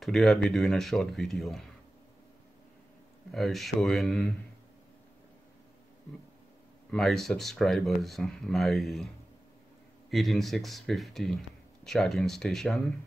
Today I'll be doing a short video. Uh, showing my subscribers my 18650 charging station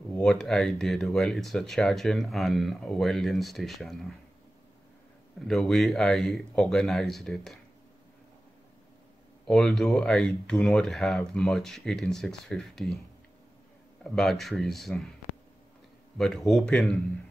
what I did. Well it's a charging and welding station. The way I organized it although I do not have much 18650 batteries but hoping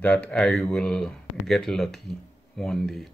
that I will get lucky one day.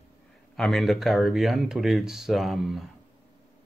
I'm in the Caribbean. Today it's um,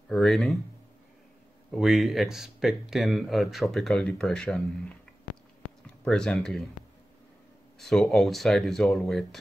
rainy. We expecting a tropical depression presently. So outside is all wet.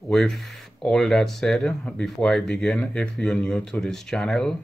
With all that said before i begin if you're new to this channel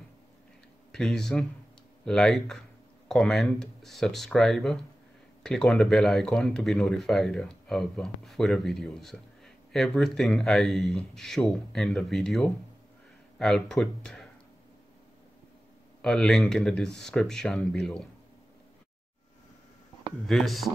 please like comment subscribe click on the bell icon to be notified of further videos everything i show in the video i'll put a link in the description below. This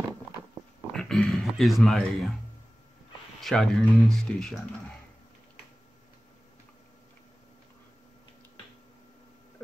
is my charging station.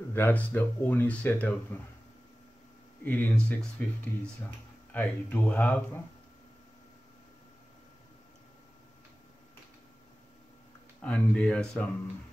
That's the only set of 18650s I do have. And there are some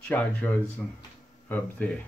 chargers up there.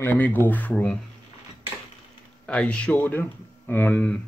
Let me go through. I showed on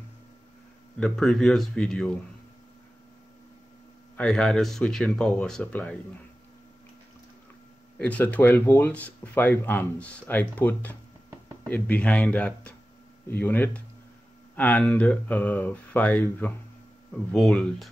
the previous video I had a switching power supply it's a 12 volts 5 amps. I put it behind that unit and a 5 volt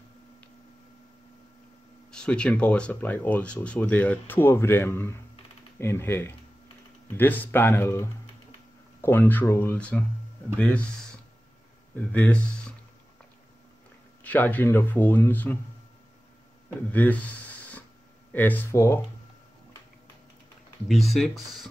switching power supply also. So there are two of them in here. This panel controls this this charging the phones this S4 B6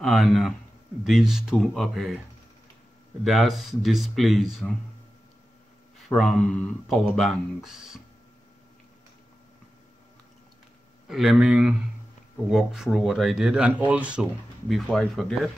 and uh, these two up here. That's displays from power banks. Let me walk through what I did and also before I forget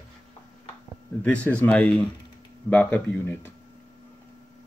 this is my backup unit.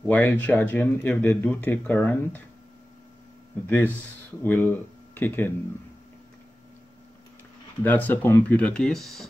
While charging if they do take current this will kick in that's a computer case.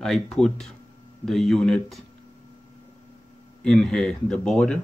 I put the unit in here the board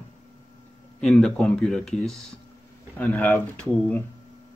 in the computer case and have two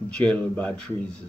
gel batteries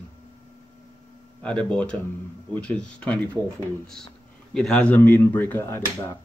at the bottom which is 24 volts. It has a main breaker at the back.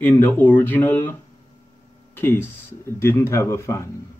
In the original case didn't have a fan.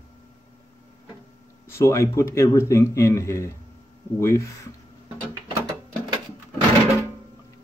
So I put everything in here with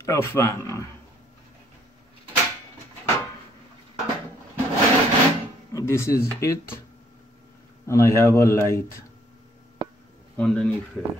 a fan this is it and I have a light underneath here.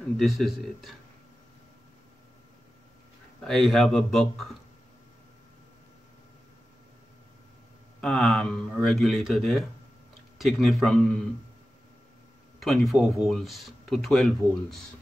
And this is it. I have a buck um, regulator there taking it from 24 volts to 12 volts.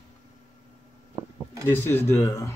This is the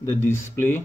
the display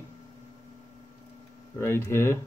right here.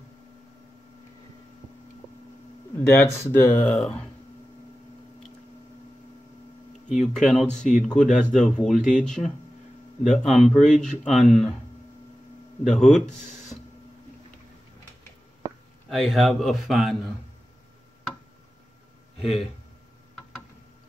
That's the you cannot see it good. As the voltage the amperage and the hertz. I have a fan here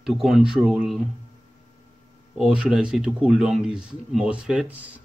to control or should I say to cool down these MOSFETs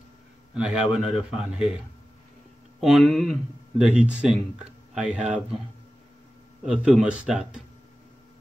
and I have another fan here on the heatsink I have a thermostat.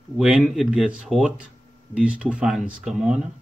When it gets hot, these two fans come on.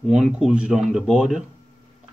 One cools down the board,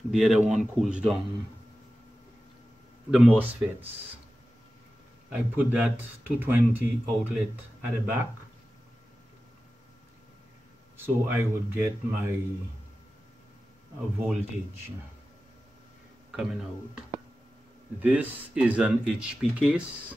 the other one cools down the MOSFETs. I put that 220 outlet at the back so I would get my uh, voltage coming out. This is an HP case.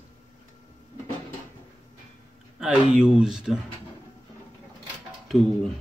I used to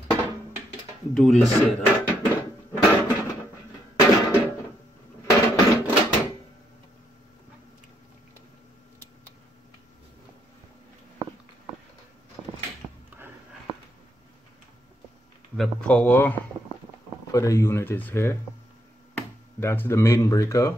do this setup the power for the unit is here. That's the main breaker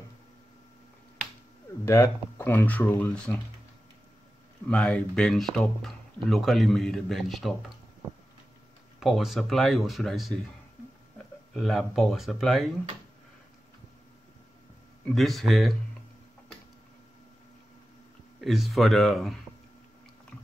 that controls my bench top locally made bench top. Power supply or should I say lab power supply. This here is for the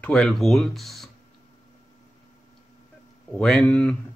12 volts. When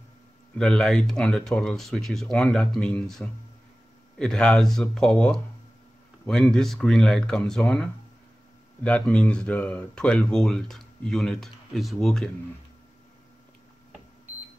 the light on the toggle switch is on that means it has power. When this green light comes on that means the 12 volt unit is working.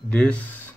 This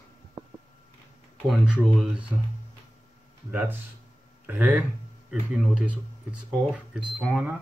controls that's here if you notice it's off it's on.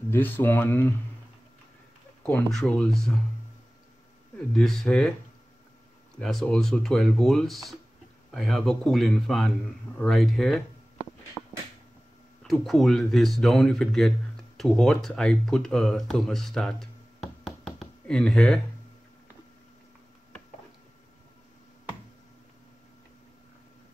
This one controls this here. That's also 12 volts. I have a cooling fan right here. To cool this down if it get too hot I put a thermostat in here.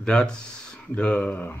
That's the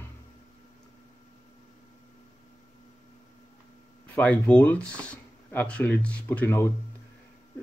5 volts. Actually it's putting out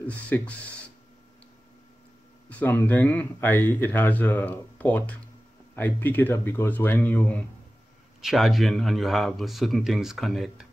6 something. I it has a port. I pick it up because when you charging and you have certain things connect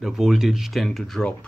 the voltage tend to drop.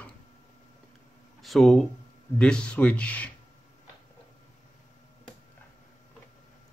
So this switch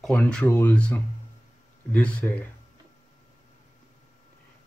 controls this here.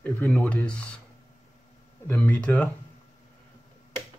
If you notice the meter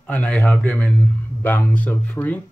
and I have them in banks of three.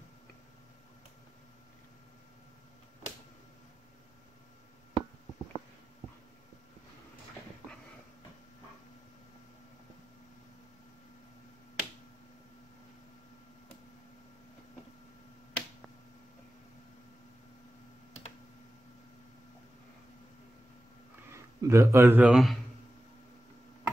The other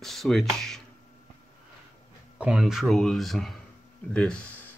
switch controls this.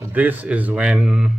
This is when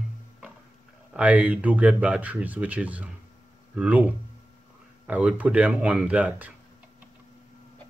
I do get batteries which is low. I will put them on that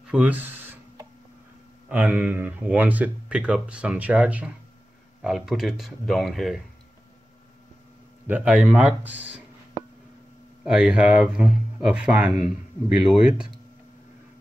first and once it pick up some charge I'll put it down here the iMax I have a fan below it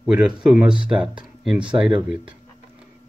with a thermostat inside of it.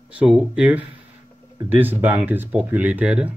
So if this bank is populated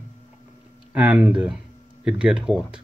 and it get hot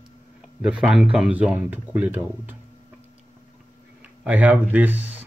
the fan comes on to cool it out. I have this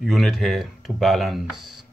unit here to balance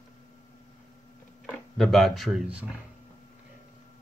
the batteries.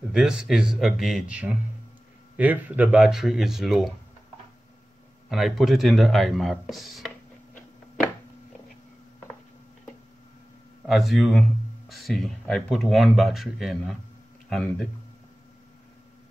This is a gauge if the battery is low and I put it in the iMax as you see I put one battery in and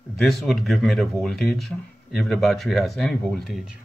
this would give me the voltage if the battery has any voltage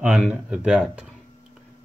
and that.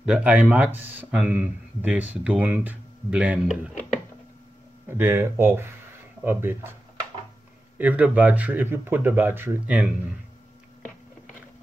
The iMax and this don't blend. They're off a bit if the battery if you put the battery in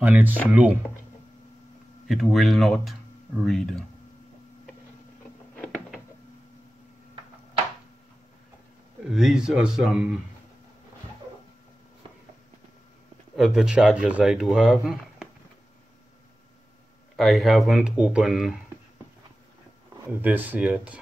and it's low it will not read. These are some of the chargers I do have. I haven't opened this yet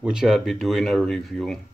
which I'll be doing a review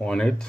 on it.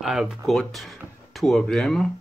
I've got two of them.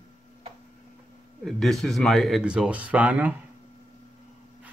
This is my exhaust fan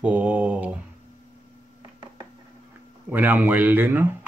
for when I'm welding.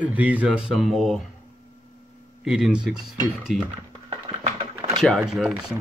These are some more 18650 chargers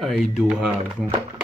I do have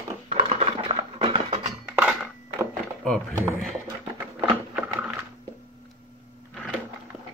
up here.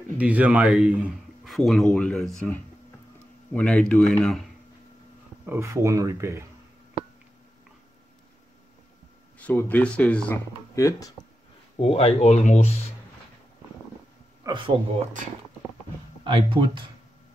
These are my phone holders when I doing a, a phone repair. So this is it. Oh, I almost forgot. I put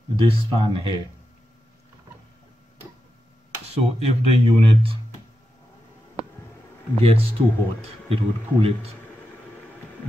this fan here. So if the unit gets too hot, it would cool it.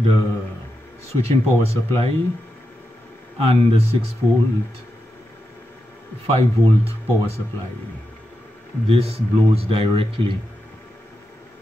The switching power supply and the 6 volt 5 volt power supply. This blows directly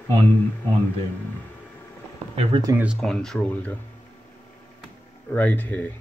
on on them. Everything is controlled right here.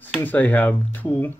Since I have two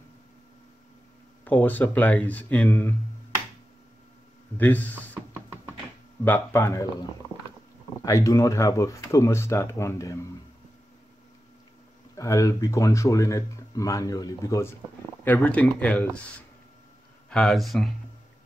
power supplies in this back panel I do not have a thermostat on them. I'll be controlling it manually because everything else has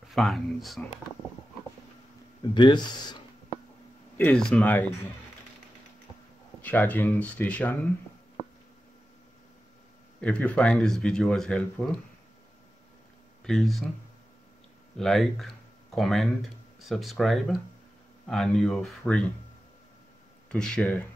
fans. This is my charging station. If you find this video was helpful please like comment subscribe and you're free to share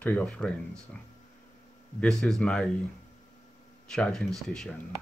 to your friends. This is my charging station.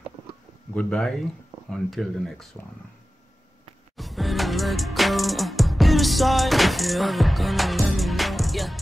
Goodbye until the next one. You decide if you're ever gonna let me know. Yeah,